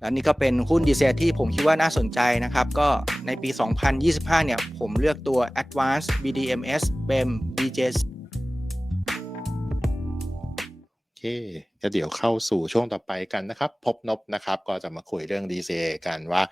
แล้วนี่ก็เป็นหุ้นดีเซลที่ผมคิดว่าน่าสนใจนะครับ ก็ในปี 2025 เนี่ย ผมเลือกตัว Advanced BDMs BEM BJS โอเคก็เดี๋ยวเข้าสู่ช่วงต่อไปกันนะครับ พบนบนะครับ ก็จะมาคุยเรื่อง DCA กันว่า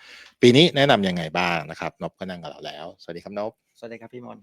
ปีนี้แนะนำยังไงบ้างนะครับ นบก็นั่งกับเราแล้ว สวัสดีครับนบ สวัสดีครับพี่มน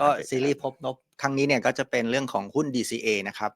ก็ซีรีส์พบนบครั้งนี้เนี่ยก็จะเป็นเรื่องของหุ้น DCA นะครับ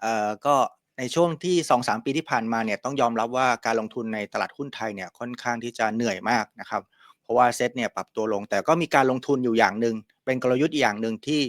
เอ่อก็ ในช่วงที่ 2-3 ปีที่ผ่านมาเนี่ยต้องยอมรับว่าการลงทุนในตลาดหุ้นไทยเนี่ยค่อนข้างที่จะเหนื่อยมากนะครับเพราะว่าเซ็ตเนี่ยปรับตัวลง แต่ก็มีการลงทุนอยู่อย่างหนึ่งเป็นกลยุทธ์อีกอย่างหนึ่งที่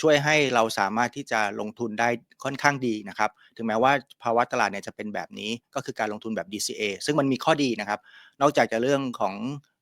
ช่วยให้เราสามารถที่จะลงทุนได้ค่อนข้างดีนะครับถึงแม้ว่าภาวะตลาดเนี่ยจะเป็นแบบนี้ก็คือการลงทุนแบบ DCA ซึ่งมันมีข้อดีนะครับนอกจากจะเรื่องของ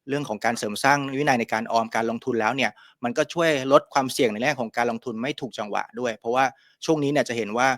เรื่องของการเสริมสร้างวินัยในการออมการลงทุนแล้วเนี่ยมันก็ช่วยลดความเสี่ยงในแง่ของการลงทุนไม่ถูกจังหวะด้วย เพราะว่าช่วงนี้เนี่ยจะเห็นว่า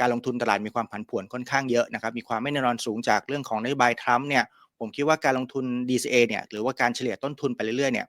การลงทุนตลาดมีความผันผวนค่อนข้างเยอะนะครับมีความไม่แน่นอนสูงจากเรื่องของนโยบายทรัมป์เนี่ยผมคิดว่าการลงทุน DCA เนี่ยหรือว่าการเฉลี่ยต้นทุนไปเรื่อยๆเนี่ย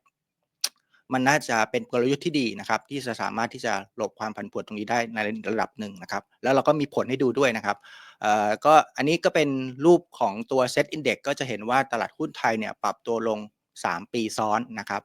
มันน่าจะเป็นกลยุทธ์ที่ดีนะครับที่จะสามารถที่จะหลบความผันผวนตรงนี้ได้ในระดับหนึ่งนะครับแล้วเราก็มีผลให้ดูด้วยนะครับเอ่อก็อันนี้ก็เป็นรูปของตัว Set Index ก็จะเห็นว่าตลาดหุ้นไทยเนี่ยปรับตัวลง 3 ปีซ้อนนะครับ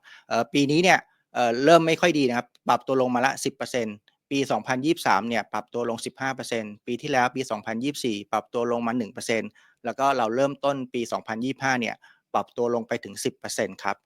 ปีนี้เนี่ยเอ่อเริ่มไม่ค่อยดีนะครับปรับตัวลงมาละ 10% ปี 2023 เนี่ยปรับตัวลง 15%ปีที่แล้วปี 2024 ปรับตัวลงมา 1%แล้วก็เราเริ่มต้นปี 2025 เนี่ยปรับตัวลงไปถึง 10%ครับ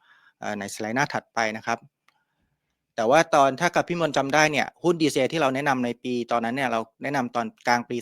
ในสไลด์หน้าถัดไปนะครับแต่ว่าตอนถ้ากับพี่มนต์จำได้เนี่ยหุ้น DCA ที่เราแนะนำในปีตอนนั้นเนี่ยเราแนะนำตอนกลางปี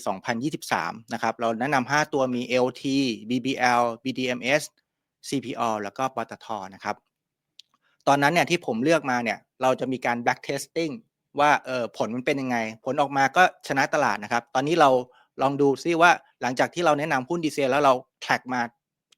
2023 นะครับ เราแนะนำ5ตัวมี LT BBL BDMs CPO แล้วก็ปตทนะครับ ตอนนั้นเนี่ยที่ผมเลือกมาเนี่ยเราจะมีการ back testing ว่าเออผลมันเป็นยังไง ผลออกมาก็ชนะตลาดนะครับ ตอนนี้เราลองดูซิว่าหลังจากที่เราแนะนำหุ้น DCA แล้วเรา track มา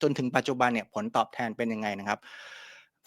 จนถึงปัจจุบันเนี่ยผลตอบแทนเป็นยังไงนะครับ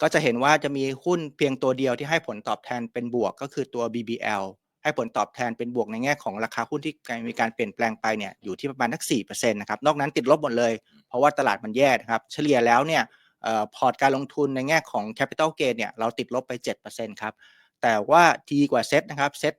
ก็จะเห็นว่าจะมีหุ้นเพียงตัวเดียวที่ให้ผลตอบแทนเป็นบวกก็คือตัว BBL ให้ผลตอบแทนเป็นบวกในแง่ของราคาหุ้นที่มีการเปลี่ยนแปลงไปเนี่ยอยู่ที่ประมาณทัก4%นะครับ นอกนั้นติดลบหมดเลย เพราะว่าตลาดมันแย่นะครับ เฉลี่ยแล้วเนี่ยเอ่อพอร์ตการลงทุนในแง่ของ Capital Gain เนี่ยเราติดลบไป 7%ครับ แต่ว่าดีกว่าเซ็ตนะครับเซ็ต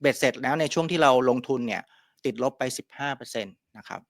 เบ็ดเสร็จแล้วในช่วงที่เราลงทุนเนี่ยติดลบไป 15%นะครับ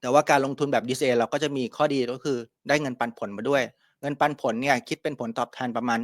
แต่ว่าการลงทุนแบบ DCA เราก็จะมีข้อดีก็คือได้เงินปันผลมาด้วย เงินปันผลเนี่ยคิดเป็นผลตอบแทนประมาณ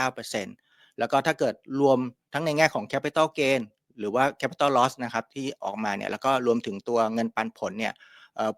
1.9%แล้วก็ถ้าเกิดรวมทั้งในแง่ของ Capital Gain หรือว่า Capital Loss นะครับที่ออกมาเนี่ยแล้วก็รวมถึงตัวเงินปันผลเนี่ย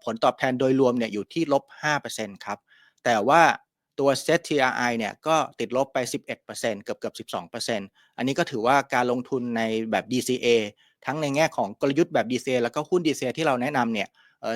ผลตอบแทนโดยรวมเนี่ยอยู่ที่ลบ5%ครับแต่ว่า ตัว ZTRI เนี่ยก็ติดลบไป 11%เกือบเกือบ12%อันนี้ก็ถือว่าการลงทุนในแบบ DCA ทั้งในแง่ของกลยุทธ์แบบ DCA แล้วก็หุ้น DCA ที่เราแนะนำเนี่ย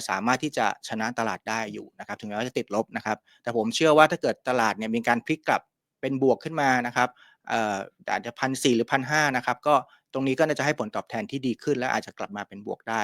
สามารถที่จะชนะตลาดได้อยู่นะครับถึงแม้ว่าจะติดลบนะครับแต่ผมเชื่อว่าถ้าเกิดตลาดเนี่ยมีการพลิกกลับเป็นบวกขึ้นมานะครับอ่ออาจจะพันสี่หรือพันห้านะครับก็ ตรงนี้ก็น่าจะให้ผลตอบแทนที่ดีขึ้นและอาจจะกลับมาเป็นบวกได้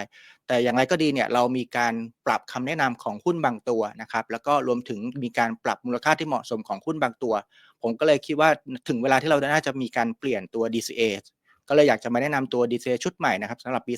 แต่อย่างไรก็ดีเนี่ยเรามีการปรับคำแนะนำของหุ้นบางตัวนะครับแล้วก็รวมถึงมีการปรับมูลค่าที่เหมาะสมของหุ้นบางตัว ผมก็เลยคิดว่าถึงเวลาที่เราน่าจะมีการเปลี่ยนตัว DCA ก็เลยอยากจะมาแนะนำตัว DCA ชุดใหม่นะครับสำหรับปี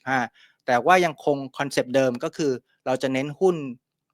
2025 แต่ว่ายังคงคอนเซปต์เดิมก็คือเราจะเน้นหุ้น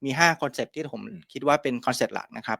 มี5คอนเซปต์ที่ผมคิดว่าเป็นคอนเซปต์หลักนะครับ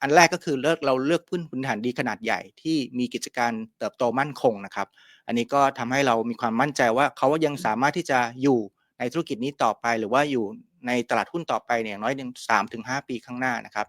อันแรกก็คือเลือกเราเลือกหุ้นพื้นฐานดีขนาดใหญ่ที่มีกิจการเติบโตมั่นคงนะครับ อันนี้ก็ทำให้เรามีความมั่นใจว่าเขายังสามารถที่จะอยู่ในธุรกิจนี้ต่อไป หรือว่าอยู่ในตลาดหุ้นต่อไปเนี่ยน้อยหนึ่งสามถึงห้าปีข้างหน้านะครับ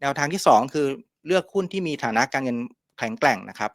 แนวทางที่สองคือเลือกหุ้นที่มีฐานะการเงินแข็งแกร่งนะครับ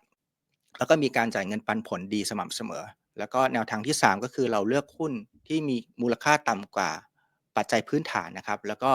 แล้วก็มีการจ่ายเงินปันผลดีสม่ำเสมอ แล้วก็แนวทางที่ 3 ก็คือเราเลือกหุ้นที่มีมูลค่าต่ำกว่า ปัจจัยพื้นฐานนะครับ แล้วก็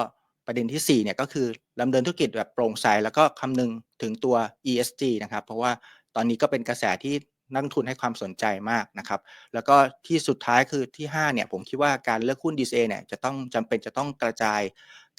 ประเด็นที่4เนี่ยก็คือดำเนินธุรกิจแบบโปร่งใสแล้วก็คำนึงถึงตัว ESG นะครับ เพราะว่าตอนนี้ก็เป็นกระแสที่นักทุนให้ความสนใจมากนะครับ แล้วก็ที่สุดท้ายคือที่5เนี่ยผมคิดว่าการเลือกหุ้น DCA เนี่ยจะต้องจำเป็นจะต้องกระจาย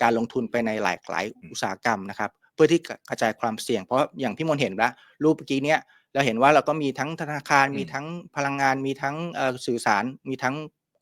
การลงทุนไปในหลายหลายอุตสาหกรรมนะครับ เพื่อที่กระจายความเสี่ยง เพราะอย่างพี่มนต์เห็นแล้วรูปเมื่อกี้เนี่ยเราเห็นว่าเราก็มีทั้งธนาคารมีทั้งพลังงานมีทั้งสื่อสารมีทั้ง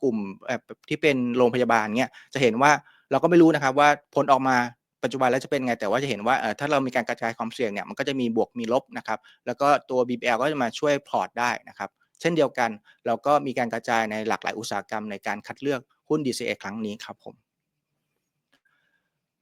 กลุ่มเอ่อที่เป็นโรงพยาบาลเนี่ยจะเห็นว่าเราก็ไม่รู้นะครับว่าผลออกมาปัจจุบันแล้วจะเป็นไงแต่ว่าจะเห็นว่าถ้าเรามีการกระจายความเสี่ยงเนี่ยมันก็จะมีบวกมีลบนะครับแล้วก็ตัว BBL ก็จะมาช่วยพอร์ตได้นะครับเช่นเดียวกันเราก็มีการกระจายในหลากหลายอุตสาหกรรมในการคัดเลือกหุ้น DCA ครั้งนี้ครับผม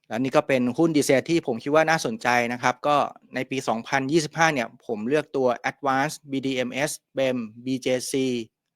และนี่ก็เป็นหุ้น DCA ที่ผมคิดว่าน่าสนใจนะครับ ก็ในปี 2025 เนี่ยผมเลือกตัว Advanced BDMs BEM BJC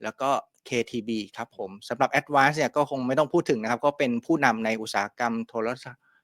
แล้วก็ KTB ครับผมสำหรับ Advance เนี่ยก็คงไม่ต้องพูดถึงนะครับ ก็เป็นผู้นำในอุตสาหกรรมโทร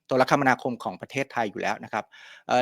โทรคมนาคมของประเทศไทยอยู่แล้วนะครับ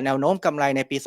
แนวโน้มกำไรในปี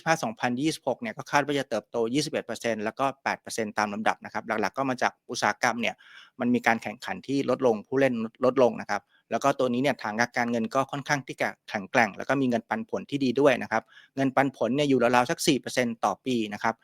2025-2026 เนี่ยก็คาดว่าจะเติบโต 21%แล้วก็ 8%ตามลำดับนะครับหลักๆก็มาจากอุตสาหกรรมเนี่ยมันมีการแข่งขันที่ลดลงผู้เล่นลดลงนะครับแล้วก็ตัวนี้เนี่ยทางการเงินก็ค่อนข้างที่จะแข็งแกร่ง แล้วก็มีเงินปันผลที่ดีด้วยนะครับ เงินปันผลเนี่ยอยู่ราวๆสัก 4%ต่อปีนะครับ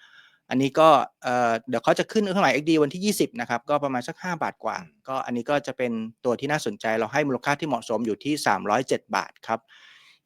อันนี้ก็เอ่อเดี๋ยวเขาจะขึ้นเครื่องหมาย XD วันที่ 20 นะครับ ก็ประมาณสัก 5 บาทกว่า ก็อันนี้ก็จะเป็นตัวที่น่าสนใจเราให้มูลค่าที่เหมาะสมอยู่ที่ 307 บาทครับ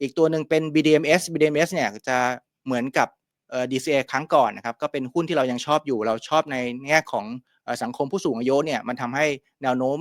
อีกตัวหนึ่งเป็น BDMs BDMs เนี่ยจะเหมือนกับเอ่อ DCA ครั้งก่อนนะครับ ก็เป็นหุ้นที่เรายังชอบอยู่ เราชอบในแง่ของเอ่อสังคมผู้สูงอายุเนี่ยมันทำให้แนวโน้ม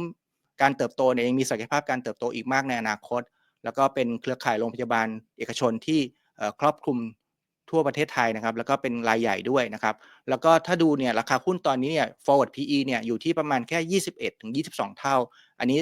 การเติบโตเนี่ยยังมีศักยภาพการเติบโตอีกมากในอนาคต แล้วก็เป็นเครือข่ายโรงพยาบาลเอกชนที่เอ่อครอบคลุม ทั่วประเทศไทยนะครับ แล้วก็เป็นรายใหญ่ด้วยนะครับ แล้วก็ถ้าดูเนี่ยราคาหุ้นตอนนี้เนี่ย forward PE เนี่ยอยู่ที่ประมาณแค่ 21ถึง22 เท่า อันนี้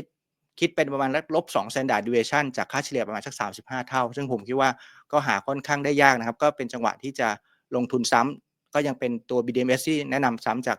คิดเป็นประมาณลบ2 standard deviation จากค่าเฉลี่ยประมาณสัก 35 เท่า ซึ่งผมคิดว่าก็หาค่อนข้างได้ยากนะครับ ก็เป็นจังหวะที่จะลงทุนซ้ำก็ยังเป็นตัว BDMs ที่แนะนำซ้ำจาก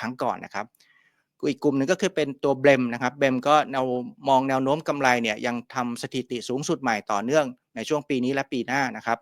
ครั้งก่อนนะครับอีกกลุ่มหนึ่งก็คือเป็นตัวเบมนะครับเบมก็แนวมองแนวโน้มกำไรเนี่ยยังทำสถิติสูงสุดใหม่ต่อเนื่องในช่วงปีนี้และปีหน้านะครับ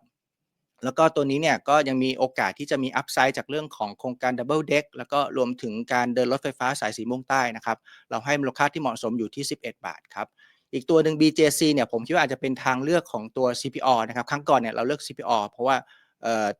แล้วก็ตัวนี้เนี่ยก็ยังมีโอกาสที่จะมีอัพไซด์จากเรื่องของโครงการดับเบิลเด็กแล้วก็รวมถึงการเดินรถไฟฟ้าสายสีม่วงใต้นะครับ เราให้มูลค่าที่เหมาะสมอยู่ที่ 11 บาทครับ อีกตัวหนึ่ง BJC เนี่ยผมคิดว่าอาจจะเป็นทางเลือกของตัว CPO นะครับ ครั้งก่อนเนี่ยเราเลือก CPO เพราะว่า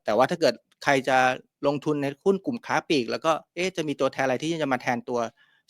แต่ว่าถ้าเกิดใครจะลงทุนในหุ้นกลุ่มค้าปลีก แล้วก็เอ๊ะจะมีตัวแทนอะไรที่จะมาแทนตัว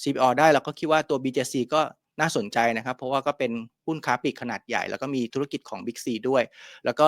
CPO ได้เราก็คิดว่าตัว BJC ก็น่าสนใจนะครับ เพราะว่าก็เป็นหุ้นค้าปลีกขนาดใหญ่ แล้วก็มีธุรกิจของ Big C ด้วย แล้วก็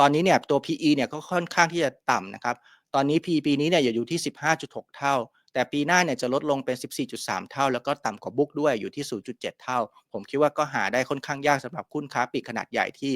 ตอนนี้เนี่ยตัว PE เนี่ยก็ค่อนข้างที่จะต่ำนะครับ ตอนนี้ PE ปีนี้เนี่ยอยู่ที่ 15.6 เท่า แต่ปีหน้าเนี่ยจะลดลงเป็น 14.3 เท่า แล้วก็ต่ำกว่าบุ๊กด้วยอยู่ที่ 0.7 เท่า ผมคิดว่าก็หาได้ค่อนข้างยากสำหรับหุ้นค้าปลีกขนาดใหญ่ที่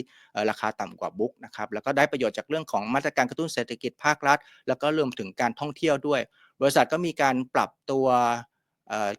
ราคาต่ำกว่าบุ๊กนะครับ แล้วก็ได้ประโยชน์จากเรื่องของมาตรการกระตุ้นเศรษฐกิจภาครัฐ แล้วก็รวมถึงการท่องเที่ยวด้วย บริษัทก็มีการปรับตัว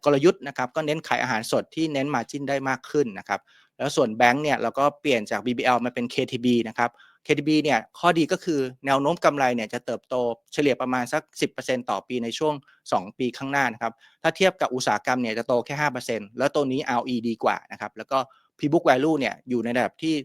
กลยุทธ์นะครับก็เน้นขายอาหารสดที่เน้นมาจิ้นได้มากขึ้นนะครับแล้วส่วนแบงก์เนี่ยเราก็เปลี่ยนจาก BBL มาเป็น KTB นะครับ KTB เนี่ยข้อดีก็คือแนวโน้มกำไรเนี่ยจะเติบโตเฉลี่ยประมาณสัก 10%ต่อปีในช่วง 2 ปีข้างหน้านะครับ ถ้าเทียบกับอุตสาหกรรมเนี่ยจะโตแค่ 5%แล้วตัวนี้ ROE ดีกว่านะครับ แล้วก็ P-book value เนี่ยอยู่ในระดับที่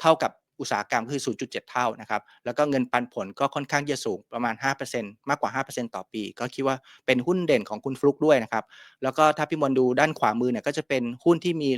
เท่ากับอุตสาหกรรมคือ 0.7 เท่านะครับ แล้วก็เงินปันผลก็ค่อนข้างจะสูงประมาณ 5%มากกว่า 5%ต่อปี ก็คิดว่าเป็นหุ้นเด่นของคุณฟลุกด้วยนะครับ แล้วก็ถ้าพี่มนดูด้านขวามือเนี่ยก็จะเป็นหุ้นที่มี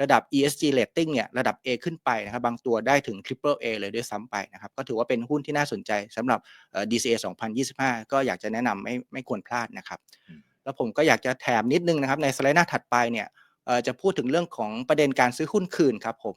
ระดับ ESG rating เนี่ยระดับ A ขึ้นไปนะครับบางตัวได้ถึง Triple A เลยด้วยซ้ำไปนะครับก็ถือว่าเป็นหุ้นที่น่าสนใจสำหรับเอ่อ DCA 2025 ก็อยากจะแนะนำไม่ไม่ควรพลาดนะครับอืมแล้วผมก็อยากจะแถมนิดนึงนะครับในสไลด์หน้าถัดไปเนี่ยเอ่อจะพูดถึงเรื่องของประเด็นการซื้อหุ้นคืนครับผม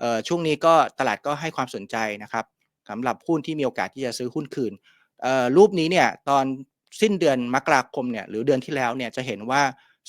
เอ่อช่วงนี้ก็ตลาดก็ให้ความสนใจนะครับสำหรับหุ้นที่มีโอกาสที่จะซื้อหุ้นคืนเอ่อรูปนี้เนี่ยตอนสิ้นเดือนมกราคมเนี่ยหรือเดือนที่แล้วเนี่ยจะเห็นว่า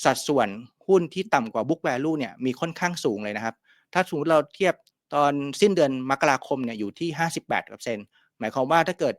สัดส่วน หุ้นที่ต่ำกว่า book value เนี่ยมีค่อนข้างสูงเลยนะครับ ถ้าสมมติเราเทียบตอนสิ้นเดือนมกราคมเนี่ยอยู่ที่ 58%หมายความว่าถ้าเกิด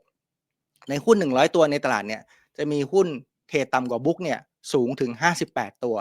ในหุ้น 100 ตัวในตลาดเนี่ยจะมีหุ้นเทรดต่ำกว่าบุ๊กเนี่ยสูงถึง 58 ตัว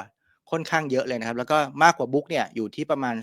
ค่อนข้างเยอะเลยนะครับ แล้วก็มากกว่าบุ๊กเนี่ยอยู่ที่ประมาณ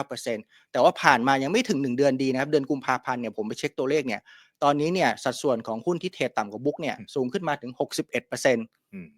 39%แต่ว่าผ่านมายังไม่ถึง 1 เดือนดีนะครับ เดือนกุมภาพันธ์เนี่ยผมไปเช็คตัวเลขเนี่ยตอนนี้เนี่ยสัดส่วนของหุ้นที่เทรดต่ำกว่าบุ๊กเนี่ยสูงขึ้นมาถึง 61%อืม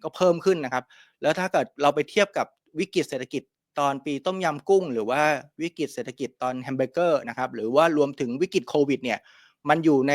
ก็เพิ่มขึ้นนะครับ แล้วถ้าเกิดเราไปเทียบกับวิกฤตเศรษฐกิจตอนปีต้มยำกุ้ง หรือว่าวิกฤตเศรษฐกิจตอนแฮมเบอร์เกอร์นะครับหรือว่ารวมถึงวิกฤตโควิดเนี่ยมันอยู่ใน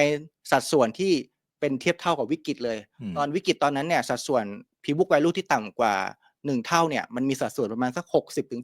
สัดส่วนที่เป็นเทียบเท่ากับวิกฤตเลยอืมตอนวิกฤตตอนนั้นเนี่ยสัดส่วน P book value ที่ต่ำกว่า 1 เท่าเนี่ยมันมีสัดส่วนประมาณสัก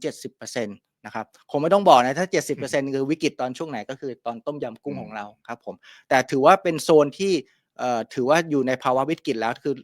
60-70%นะครับคงไม่ต้องบอกนะถ้า 70%คือวิกฤตตอนช่วงไหนก็คือตอนต้มยำกุ้งของเราครับผมแต่ถือว่าเป็นโซนที่เอ่อถือว่าอยู่ในภาวะวิกฤตแล้วคือ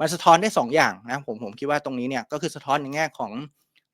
มันสะท้อนได้ 2 อย่างนะผมผมคิดว่าตรงนี้เนี่ยก็คือสะท้อนในแง่ของ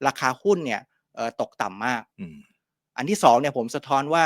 ราคาหุ้นเนี่ยเอ่อตกต่ำมากอืมอันที่สองเนี่ยผมสะท้อนว่า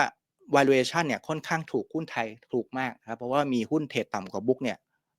valuation เนี่ยค่อนข้างถูกหุ้นไทยถูกมากนะครับเพราะว่ามีหุ้นเทรดต่ำกว่าบุ๊กเนี่ย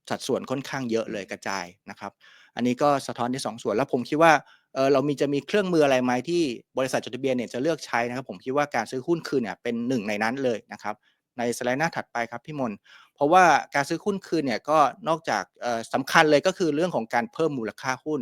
สัดส่วนค่อนข้างเยอะเลยกระจายนะครับ อันนี้ก็สะท้อนได้สองส่วนแล้วผมคิดว่าเออเรามีจะมีเครื่องมืออะไรไหมที่บริษัทจดทะเบียนเนี่ยจะเลือกใช้นะครับ ผมคิดว่าการซื้อหุ้นคืนเนี่ยเป็นหนึ่งในนั้นเลยนะครับ ในสไลด์หน้าถัดไปครับพี่มนเพ ราะว่าการซื้อหุ้นคืนเนี่ยก็นอกจากเอ่อสำคัญเลยก็คือเรื่องของการเพิ่มมูลค่าหุ้น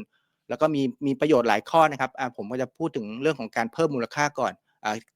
แล้วก็มีมีประโยชน์หลายข้อนะครับผมก็จะพูดถึงเรื่องของการเพิ่มมูลค่าก่อน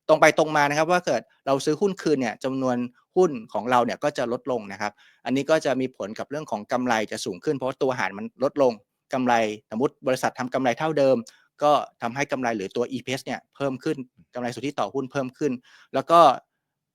ตรงไปตรงมานะครับว่าเกิดเราซื้อหุ้นคืนเนี่ยจำนวนหุ้นของเราเนี่ยก็จะลดลงนะครับ อันนี้ก็จะมีผลกับเรื่องของกำไรจะสูงขึ้น เพราะตัวหารมันลดลงกำไรสมมติบริษัททำกำไรเท่าเดิม ก็ทำให้กำไรหรือตัว EPS เนี่ยเพิ่มขึ้นกำไรสุทธิต่อหุ้นเพิ่มขึ้น แล้วก็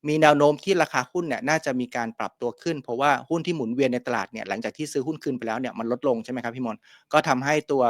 มีแนวโน้มที่ราคาหุ้นเนี่ยน่าจะมีการปรับตัวขึ้น เพราะว่าหุ้นที่หมุนเวียนในตลาดเนี่ยหลังจากที่ซื้อหุ้นคืนไปแล้วเนี่ยมันลดลงใช่ไหมครับพี่มนก็ทำให้ตัว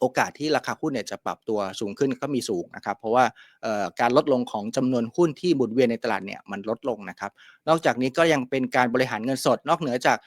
โอกาสที่ราคาหุ้นเนี่ยจะปรับตัวสูงขึ้นก็มีสูงนะครับ เพราะว่าการลดลงของจำนวนหุ้นที่หมุนเวียนในตลาดเนี่ยมันลดลงนะครับ นอกจากนี้ก็ยังเป็นการบริหารเงินสด นอกเหนือจาก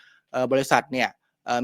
บริษัทเนี่ย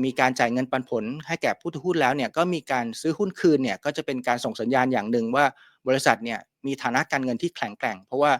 มีการจ่ายเงินปันผลให้แก่ผู้ถือหุ้นแล้วเนี่ยก็มีการซื้อหุ้นคืนเนี่ยก็จะเป็นการส่งสัญญาณอย่างหนึ่งว่าบริษัทเนี่ยมีฐานะการเงินที่แข็งแกร่ง เพราะว่า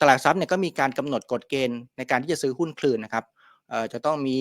ตลาดทรัพย์เนี่ยก็มีการกำหนดกฎเกณฑ์ในการที่จะซื้อหุ้นคลื่นนะครับจะต้องมี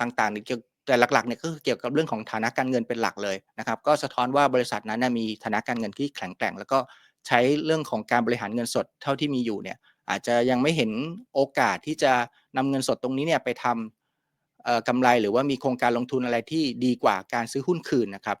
ต่างๆเกี่ยวแต่หลักๆเนี่ยก็คือเกี่ยวกับเรื่องของฐานะการเงินเป็นหลักเลยนะครับ ก็สะท้อนว่าบริษัทนั้นมีฐานะการเงินที่แข็งแกร่ง แล้วก็ใช้เรื่องของการบริหารเงินสดเท่าที่มีอยู่เนี่ยอาจจะยังไม่เห็นโอกาสที่จะนำเงินสดตรงนี้เนี่ยไปทำกำไรหรือว่ามีโครงการลงทุนอะไรที่ดีกว่าการซื้อหุ้นคืนนะครับ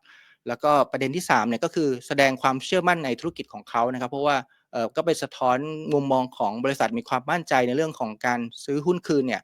แล้วก็ประเด็นที่3เนี่ยก็คือแสดงความเชื่อมั่นในธุรกิจของเขานะครับ เพราะว่า ก็ไปสะท้อนมุมมองของบริษัทมีความมั่นใจในเรื่องของการซื้อหุ้นคืนเนี่ย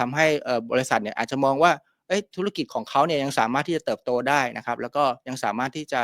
ทำให้บริษัทเนี่ยอาจจะมองว่าธุรกิจของเขาเนี่ยยังสามารถที่จะเติบโตได้นะครับ แล้วก็ยังสามารถที่จะ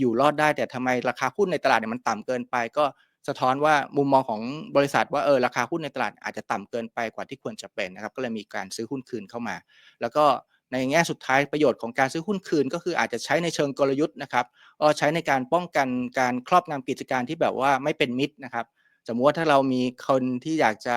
อยู่รอดได้ แต่ทำไมราคาหุ้นในตลาดเนี่ยมันต่ำเกินไป ก็สะท้อนว่ามุมมองของบริษัทว่าเออราคาหุ้นในตลาดอาจจะต่ำเกินไปกว่าที่ควรจะเป็นนะครับ ก็เลยมีการซื้อหุ้นคืนเข้ามา แล้วก็ ในแง่สุดท้ายประโยชน์ของการซื้อหุ้นคืน ก็คืออาจจะใช้ในเชิงกลยุทธ์นะครับก็ใช้ในการป้องกันการครอบงำกิจการที่แบบว่าไม่เป็นมิตรนะครับ สมมติว่าถ้าเรามีคนที่อยากจะ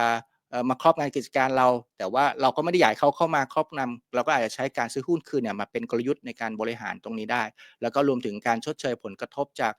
มาครอบงานกิจการเรา แต่ว่าเราก็ไม่ได้อยากเขาเข้ามาครอบงำเราก็อาจจะใช้การซื้อหุ้นคืนเนี่ยมาเป็นกลยุทธ์ในการบริหารตรงนี้ได้ แล้วก็รวมถึงการชดเชยผลกระทบจาก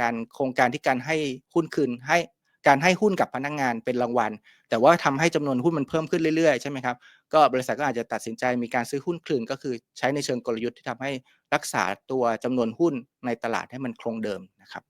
การโครงการที่การให้หุ้นคืนให้การให้หุ้นกับพนักงงานเป็นรางวัล แต่ว่าทำให้จำนวนหุ้นมันเพิ่มขึ้นเรื่อยๆใช่ไหมครับ ก็บริษัทก็อาจจะตัดสินใจมีการซื้อหุ้นคืนก็คือใช้ในเชิงกลยุทธ์ที่ทำให้รักษาตัวจำนวนหุ้นในตลาดให้มันคงเดิมนะครับ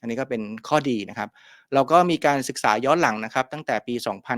อันนี้ก็เป็นข้อดีนะครับ เราก็มีการศึกษาย้อนหลังนะครับ ตั้งแต่ปี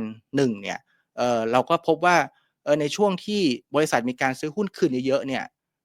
2001 เนี่ยเออเราก็พบว่าเออในช่วงที่บริษัทมีการซื้อหุ้นคืนเยอะๆเนี่ย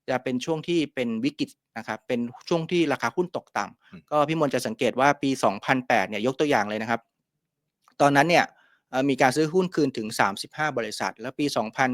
จะเป็นช่วงที่เป็นวิกฤตนะครับ เป็นช่วงที่ราคาหุ้นตกต่ำก็พี่มนจะสังเกตว่าปี 2008 เนี่ยยกตัวอย่างเลยนะครับ ตอนนั้นเนี่ย มีการซื้อหุ้นคืนถึง 35 บริษัท แล้วปี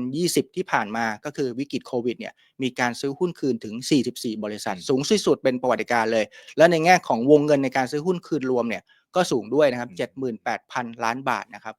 2020 ที่ผ่านมาก็คือวิกฤตโควิดเนี่ยมีการซื้อหุ้นคืนถึง 44 บริษัท สูงสุดเป็นประวัติการเลย แล้วในแง่ของวงเงินในการซื้อหุ้นคืนรวมเนี่ยก็สูงด้วยนะครับ 78,000 ล้านบาทนะครับ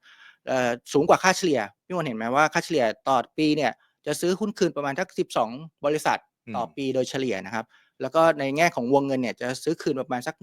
สูงกว่าค่าเฉลี่ยพี่มนเห็นไหมว่าค่าเฉลี่ยต่อปีเนี่ยจะซื้อหุ้นคืนประมาณทัก 12 บริษัทต่อปีโดยเฉลี่ยนะครับแล้วก็ในแง่ของวงเงินเนี่ยจะซื้อคืนประมาณสัก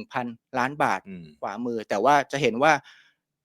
11,000 ล้านบาทขวามือ แต่ว่าจะเห็นว่า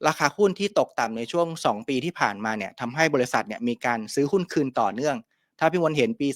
ราคาหุ้นที่ตกต่ำในช่วง 2 ปีที่ผ่านมาเนี่ยทำให้บริษัทเนี่ยมีการซื้อหุ้นคืนต่อเนื่อง ถ้าพี่มนเห็นปี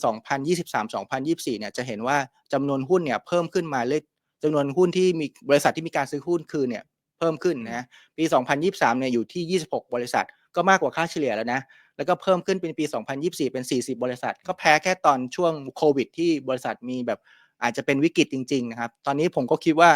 2023-2024 เนี่ยจะเห็นว่าจำนวนหุ้นเนี่ยเพิ่มขึ้นมาเลยจำนวนหุ้นที่มีบริษัทที่มีการซื้อหุ้นคืนเนี่ยเพิ่มขึ้นนะปี 2023 เนี่ยอยู่ที่ 26 บริษัท ก็มากกว่าค่าเฉลี่ยแล้วนะแล้วก็เพิ่มขึ้นเป็นปี 2024 เป็น 40 บริษัท ก็แพ้แค่ตอนช่วงโควิด ที่บริษัทมีแบบอาจจะเป็นวิกฤตจริงๆนะครับ ตอนนี้ผมก็คิดว่า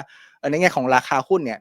ในแง่ของราคาหุ้นเนี่ย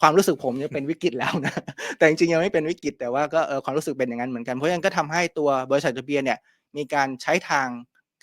ความรู้สึกผมจะเป็นวิกฤตแล้วนะ แต่จริงๆยังไม่เป็นวิกฤตแต่ว่าก็เออความรู้สึกเป็นอย่างนั้นเหมือนกัน เพราะฉะนั้นก็ทำให้ตัวบริษัทจดทะเบียนเนี่ยมีการใช้ทาง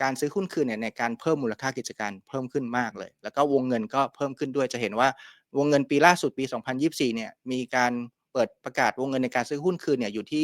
การซื้อหุ้นคืนเนี่ยในการเพิ่มมูลค่ากิจการเพิ่มขึ้นมากเลย แล้วก็วงเงินก็เพิ่มขึ้นด้วยจะเห็นว่าวงเงินปีล่าสุดปี 2024 เนี่ยมีการเปิดประกาศวงเงินในการซื้อหุ้นคืนเนี่ยอยู่ที่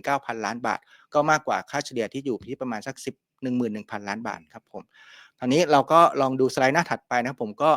29,000 ล้านบาท ก็มากกว่าค่าเฉลี่ยที่อยู่ที่ประมาณสัก10 11,000 ล้านบาทครับผมตอนนี้เราก็ลองดูสไลด์หน้าถัดไปนะครับผมก็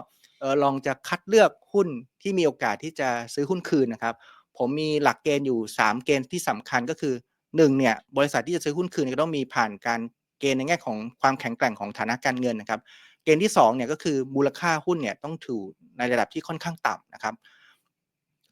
ลองจะคัดเลือกหุ้นที่มีโอกาสที่จะซื้อหุ้นคืนนะครับ ผมมีหลักเกณฑ์อยู่ 3 เกณฑ์ที่สำคัญก็คือ1เนี่ยบริษัทที่จะซื้อหุ้นคืนก็ต้องมีผ่านการเกณฑ์ในแง่ของความแข็งแกร่งของฐานะการเงินนะครับ เกณฑ์ที่2เนี่ยก็คือมูลค่าหุ้นเนี่ยต้องถือในระดับที่ค่อนข้างต่ำนะครับ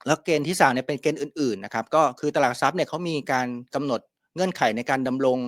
แล้วเกณฑ์ที่3เนี่ยเป็นเกณฑ์อื่นๆนะครับก็คือตลาดทรัพย์เนี่ยเขามีการกำหนดเงื่อนไขในการดำรง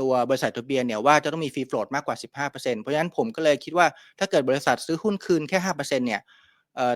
ตัวบริษัททะเบียนเนี่ยว่าจะต้องมีฟรีโฟลดมากกว่า 15%เพราะฉะนั้นผมก็เลยคิดว่าถ้าเกิดบริษัทซื้อหุ้นคืนแค่ 5%เนี่ย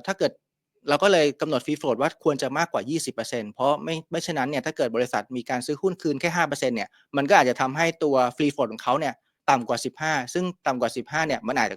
ถ้าเกิดเราก็เลยกำหนดฟรีโฟลดว่าควรจะมากกว่า 20%เพราะไม่ไม่เช่นนั้นเนี่ยถ้าเกิดบริษัทมีการซื้อหุ้นคืนแค่5%เนี่ยมันก็อาจจะทำให้ตัวฟรีโฟลดของเขาเนี่ยต่ำกว่า 15 ซึ่งต่ำกว่า 15เนี่ยมันอาจจะ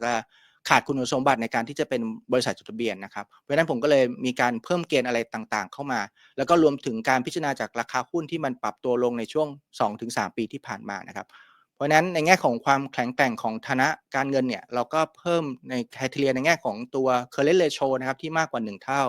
ขาดคุณสมบัติในการที่จะเป็นบริษัทจดทะเบียนนะครับเพราะฉะนั้นผมก็เลยมีการเพิ่มเกณฑ์อะไรต่างๆ เข้ามา แล้วก็รวมถึงการพิจารณาจากราคาหุ้นที่มันปรับตัวลงในช่วง 2-3 ปีที่ผ่านมานะครับ เพราะฉะนั้นในแง่ของความแข็งแกร่งของฐานะการเงินเนี่ยเราก็เพิ่มในคทีเรียในแง่ของตัว current ratio นะครับที่มากกว่า 1 เท่า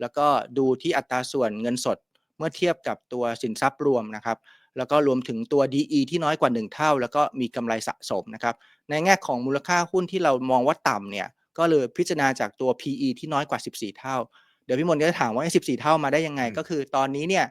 แล้วก็ดูที่อัตราส่วนเงินสดเมื่อเทียบกับตัวสินทรัพย์รวมนะครับ แล้วก็รวมถึงตัว DE ที่น้อยกว่า 1 เท่า แล้วก็มีกำไรสะสมนะครับ ในแง่ของมูลค่าหุ้นที่เรามองว่าต่ำเนี่ย ก็เลยพิจารณาจากตัว PE ที่น้อยกว่า 14 เท่า เดี๋ยวพี่มนต์ก็จะถามว่าไอ้14 เท่ามาได้ยังไงอืมก็คือตอนนี้เนี่ย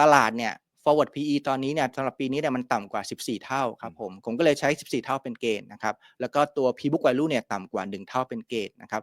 ตลาดเนี่ย forward PE ตอนนี้เนี่ยสำหรับปีนี้เนี่ยมันต่ำกว่า 14 เท่าครับผม ผมก็เลยใช้ 14 เท่าเป็นเกณฑ์นะครับ แล้วก็ตัว P book value เนี่ยต่ำกว่า 1 เท่าเป็นเกณฑ์นะครับ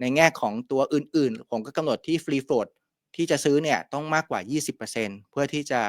ในแง่ของตัวอื่นๆ ผมก็กำหนดที่ free float ที่จะซื้อเนี่ยต้องมากกว่า 20%เพื่อที่จะ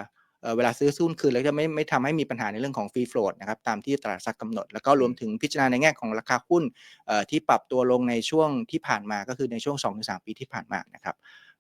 เอ่อเวลาซื้อหุ้นคืนแล้วจะไม่ไม่ทำให้มีปัญหาในเรื่องของ free float นะครับตามที่ตลาดหลักทรัพย์กำหนด แล้วก็รวมถึงพิจารณาในแง่ของราคาหุ้นเอ่อที่ปรับตัวลงในช่วงที่ผ่านมาก็คือในช่วง 2-3 ปีที่ผ่านมานะครับ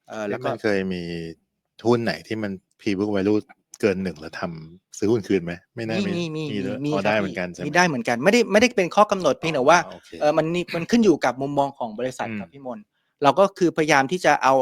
เอ่อแล้แล้ววมัก็นเคยมีหุ้นไหนที่มัน P book value เกินหนึ่งแล้วทำซื้อหุ้นคืนไหมไม่น่ามีมีมีด้วยมีอ๋อครับได้เหมือนกันใช่ไหมมีได้เหมือนกันไม่ได้ไม่ได้เป็นข้อกำหนดเพียงแต่ว่าอ๋อโอเคเออมันนี่มันขึ้นอยู่กับมุมมองของบริษัทอืมครับพี่มนต์เราก็คือพยายามที่จะเอา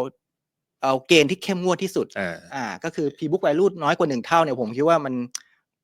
เอาเกณฑ์ที่เข้มงวดที่สุด อ่าอ่า ก็คือ P book value น้อยกว่าหนึ่งเท่าเนี่ยผมคิดว่ามัน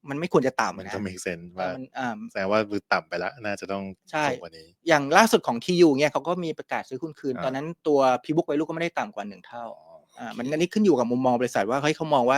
มันไม่ควรจะต่ำมันนะก็ make sense เอว่าอมันอ่า แสดงว่าต่ำไปแล้ว น่าจะต้องใช่ สูงกว่านี้ อย่างล่าสุดของ TU เนี่ยเขาก็มีประกาศซื้อหุ้นคืน อ่า ตอนนั้นตัว P book value ก็ไม่ได้ต่ำกว่าหนึ่งเท่าอ๋ออ่าโอเคมันอันนี้ขึ้นอยู่กับมุมมองบริษัทว่าเฮ้ยเขามองว่า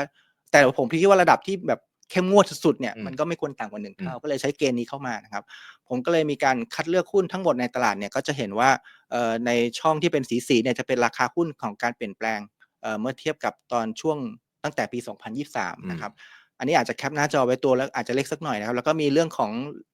แต่ผมคิดว่าระดับที่แบบ เข้มงวดสุดๆเนี่ยอืมมันก็ไม่ควรต่ำกว่าหนึ่งอืมเท่าก็เลยใช้เกณฑ์นี้เข้ามานะครับ ผมก็เลยมีการคัดเลือกหุ้นทั้งหมดในตลาดเนี่ยก็จะเห็นว่าเอ่อในช่องที่เป็นสีสีๆเนี่ยจะเป็นราคาหุ้นของการเปลี่ยนแปลงเอ่อเมื่อเทียบกับตอนช่วงตั้งแต่ปี 2023 นะครับอันนี้อาจจะแคปหน้าจอไว้ตัวแล้วอาจจะเล็กสักหน่อยนะครับ แล้วก็มีเรื่องของ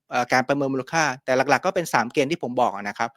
เออการประเมินมูลค่า แต่หลักๆ ก็เป็น 3 เกณฑ์ที่ผมบอกอะนะครับ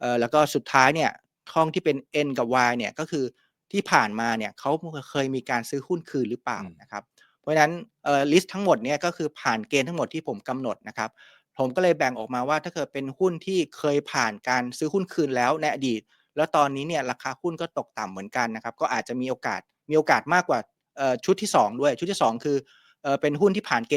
เอ่อแล้วก็สุดท้ายเนี่ยช่องที่เป็น N กับ Y เนี่ยก็คือที่ผ่านมาเนี่ยเขาเคยมีการซื้อหุ้นคืนหรือเปล่าอืมนะครับ เพราะฉะนั้นเอ่อลิสต์ทั้งหมดเนี่ยก็คือผ่านเกณฑ์ทั้งหมดที่ผมกำหนดนะครับผมก็เลยแบ่งออกมาว่าถ้าเกิดเป็นหุ้นที่เคยผ่านการซื้อหุ้นคืนแล้วในอดีต แล้วตอนนี้เนี่ยราคาหุ้นก็ตกต่ำเหมือนกันนะครับก็อาจจะมีโอกาสมีโอกาสมากกว่าเอ่อชุดที่ 2 ด้วยชุดที่ 2 คือเอ่อเป็นหุ้นที่ผ่านเก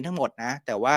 ณฑ์ทั้งหมดนะแต่ว่า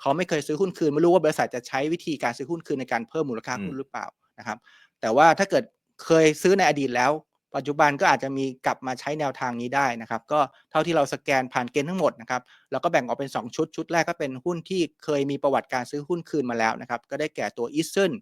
เขาไม่เคยซื้อหุ้นคืนไม่รู้ว่าบริษัทจะใช้วิธีการซื้อหุ้นคืนในการเพิ่มมูลค่าหุ้นหรือเปล่านะครับแต่ว่าถ้าเกิดเคยซื้อในอดีตแล้ว ปัจจุบันก็อาจจะมีกลับมาใช้แนวทางนี้ได้นะครับ ก็เท่าที่เราสแกนผ่านเกณฑ์ทั้งหมดนะครับแล้วก็แบ่งออกเป็น 2 ชุด ชุดแรกก็เป็นหุ้นที่เคยมีประวัติการซื้อหุ้นคืนมาแล้วนะครับ ก็ได้แก่ตัว e a s t e r n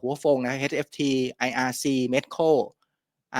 หัวฟงนะ HFT IRC Medco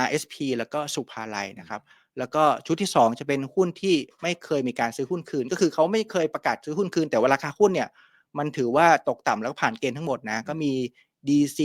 RSP แล้วก็สุภาลัยนะครับแล้วก็ชุดที่ 2 จะเป็นหุ้นที่ไม่เคยมีการซื้อหุ้นคืน ก็คือเขาไม่เคยประกาศซื้อหุ้นคืน แต่ว่าราคาหุ้นเนี่ยมันถือว่าตกต่ำแล้วผ่านเกณฑ์ทั้งหมดนะก็มี DC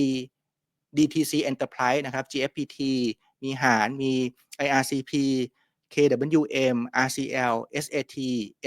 DTC Enterprise นะครับ GFPT มีหารมี IRCP KWM RCL SAT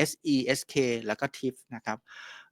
SESK แล้วก็ TIF นะครับ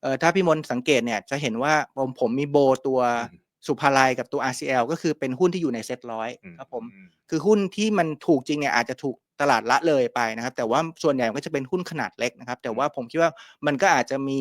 เอ่อถ้าพี่มนต์สังเกตเนี่ยจะเห็นว่าผมผมมีโบตัวอืมสุภาลัยกับตัว RCL ก็คือเป็นหุ้นที่อยู่ในเซ็ตร้อยอืครับผมอืคือหุ้นที่มันถูกจริงเนี่ยอาจจะถูกตลาดละเลยไปนะครับ แต่ว่าส่วนใหญ่มันก็จะเป็นหุ้นขนาดเล็กนะครับ แต่ว่าผมคิดว่ามันก็อาจจะมี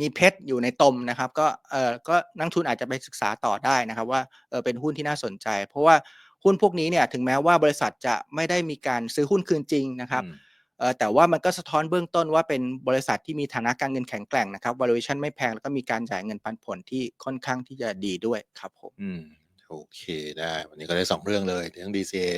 มีเพชรอยู่ในตมนะครับ ก็เออก็นักทุนอาจจะไปศึกษาต่อได้นะครับ ว่าเออเป็นหุ้นที่น่าสนใจ เพราะว่า หุ้นพวกนี้เนี่ยถึงแม้ว่าบริษัทจะไม่ได้มีการซื้อหุ้นคืนจริงนะครับอืมเอ่อแต่ว่ามันก็สะท้อนเบื้องต้นว่าเป็นบริษัทที่มีฐานะการเงินแข็งแกร่งนะครับ valuation ไม่แพงแล้วก็มีการจ่ายเงินปันผลที่ค่อนข้างที่จะดีด้วยครับผมอืมโอเคได้ วันนี้ก็ได้สองเรื่องเลยทั้ง DCA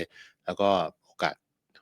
แล้วก็โอกาส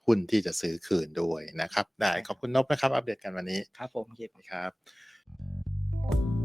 หุ้นที่จะซื้อคืนด้วยนะครับ ได้ขอบคุณนบนะครับ อัปเดตกันวันนี้ครับผมเฮียครับ